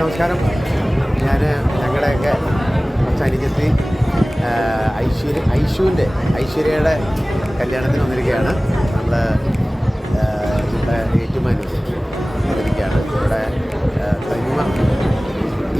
നമസ്കാരം. ഞാൻ ഞങ്ങളുടെയൊക്കെ അനുജത്തി ഐശ്വര്യ ഐശുവിന്റെ ഐശ്വര്യയുടെ കല്യാണത്തിന് വന്നിരിക്കുകയാണ്. നമ്മൾ ഇവിടെ ഏറ്റുമാനൂർ വന്നിരിക്കുകയാണ്. ഇവിടെ തനിമ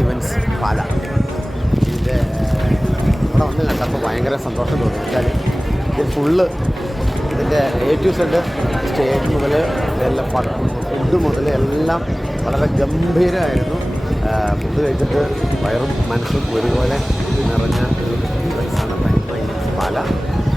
ഇവൻസ് പാല. ഇതിന്റെ ഇവിടെ വന്ന് കണ്ടപ്പോൾ ഭയങ്കര സന്തോഷം തോന്നി. വെച്ചാൽ ഇത് ഫുള്ള് ഇതിന്റെ എ ടു സെഡ് സ്റ്റേജ് മുതൽ എല്ലാം ഫുഡ് മുതൽ എല്ലാം വളരെ ഗംഭീരമായിരുന്നു. ഫുഡ് കഴിച്ചിട്ട് വയറും മനസ്സും ഒരുപോലെ നിറഞ്ഞ ഒരു ഇവൻസാണ് പാല.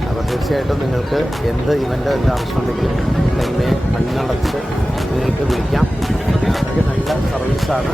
അപ്പോൾ തീർച്ചയായിട്ടും നിങ്ങൾക്ക് എന്ത് ഇവന്റ് എന്ത് ആവശ്യമുണ്ടെങ്കിലും തന്നെ കണ്ണടച്ച് നിങ്ങൾക്ക് വിളിക്കാം. അതൊക്കെ നല്ല സർവീസാണ്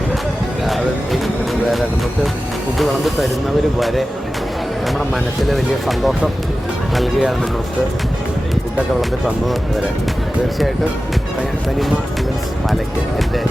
വേറെ നമുക്ക് ഫുഡ് വിളമ്പി തരുന്നവർ വരെ നമ്മുടെ മനസ്സിൽ വലിയ സന്തോഷം നൽകുകയാണ് നമുക്ക് ഫുഡൊക്കെ വിളമ്പി തന്നത് വരെ. തീർച്ചയായിട്ടും തനിമ ഇവൻസ് പാലയ്ക്ക് എന്റെ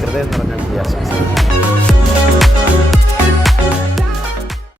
ഹൃദയം നിറഞ്ഞ Yes.